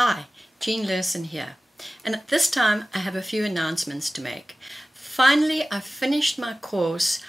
Hi, Jean Lurssen here. And this time I have a few announcements to make. Finally, I've finished my course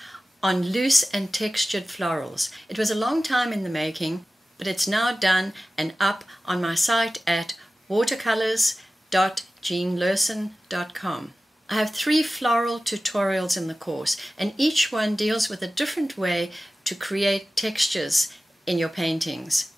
on loose and textured florals. It was a long time in the making, but it's now done and up on my site at watercolors.jeanlurssen.com. I have three floral tutorials in the course, and each one deals with a different way to create textures in your paintings.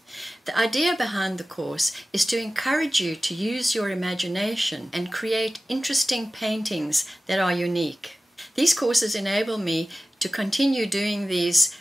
The idea behind the course is to encourage you to use your imagination and create interesting paintings that are unique. These courses enable me to continue doing these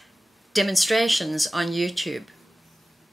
demonstrations on YouTube.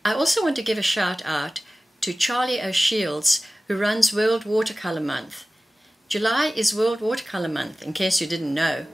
I also want to give a shout out to Charlie O'Shields, who runs World Watercolor Month. July is World Watercolor Month, in case you didn't know.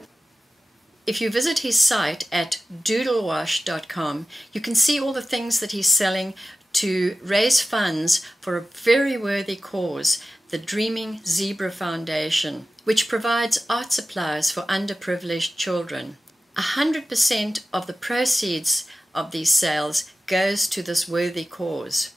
If you visit his site at doodlewash.com, you can see all the things that he's selling to raise funds for a very worthy cause, the Dreaming Zebra Foundation, which provides art supplies for underprivileged children. 100% of the proceeds of these sales goes to this worthy cause.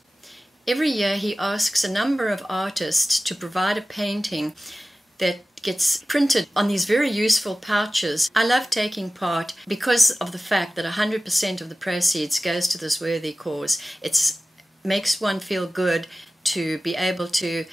Every year he asks a number of artists to provide a painting that gets printed on these very useful pouches. I love taking part because of the fact that 100% of the proceeds goes to this worthy cause. It makes one feel good to be able to,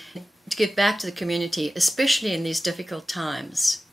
to give back to the community, especially in these difficult times.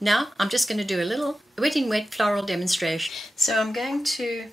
Now I'm just going to do a little wet in wet floral demonstration. So I'm going to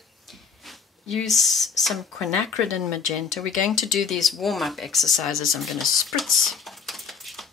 use some quinacridone magenta. We're going to do these warm-up exercises. I'm going to spritz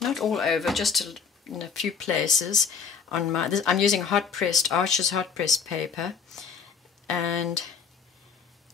not all over, just in a few places. On my, this, I'm using hot pressed Arches hot pressed paper, and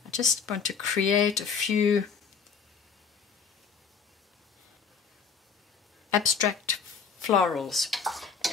I just want to create a few abstract florals.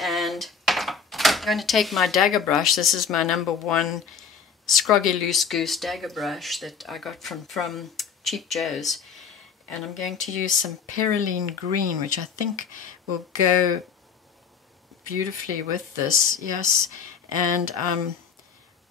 And I'm going to take my dagger brush. This is my number one Scroggy Loose Goose dagger brush that I got from, from Cheap Joe's and I'm going to use some Perylene Green which I think will go beautifully with this yes. And um,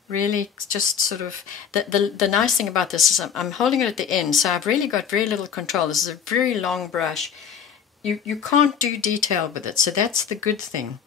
really just sort of the, the the nice thing about this is I'm, I'm holding it at the end so I've really got very little control. This is a very long brush. You you can't do detail with it so that's the good thing.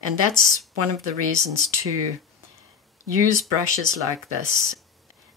And that's one of the reasons to use brushes like this.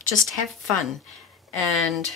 Just have fun. And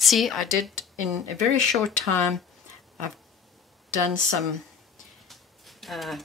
See, I did in a very short time, I've done some uh,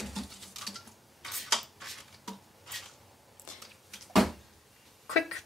quick,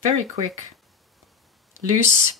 very quick, loose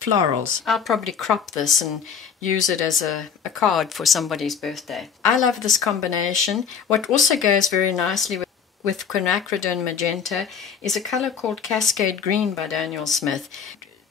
florals. I'll probably crop this and use it as a, a card for somebody's birthday. I love this combination. What also goes very nicely with with quinacridone magenta is a color called Cascade Green by Daniel Smith,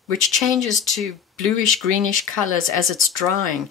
which changes to bluish greenish colors as it's drying.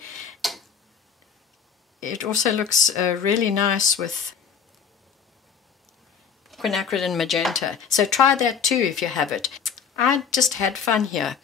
It also looks uh, really nice with quinacridone magenta. So try that too if you have it. I just had fun here.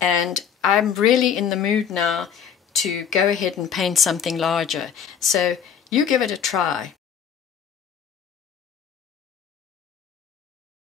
And I'm really in the mood now to go ahead and paint something larger. So you give it a try.